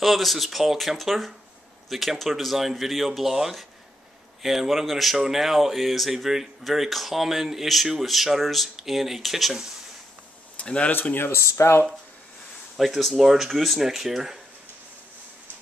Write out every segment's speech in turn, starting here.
Hello, this is Paul Kempler, the Kempler Design video blog. And what I'm going to show now is a very, very common issue with shutters in a kitchen. And that is when you have a spout like this large gooseneck here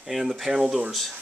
and the panel doors.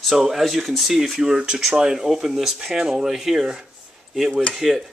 So as you can see, if you were to try and open this panel right here, it would hit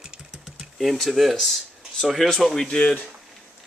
into this. So here's what we did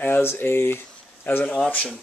as a as an option.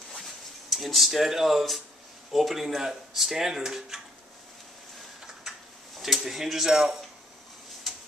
Instead of opening that standard, take the hinges out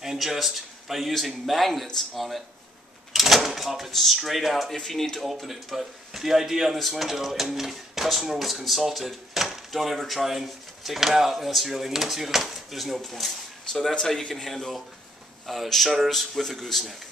and just by using magnets on it, pop it straight out if you need to open it. But the idea on this window, and the customer was consulted, don't ever try and take them out unless you really need to. There's no point. So that's how you can handle uh, shutters with a gooseneck.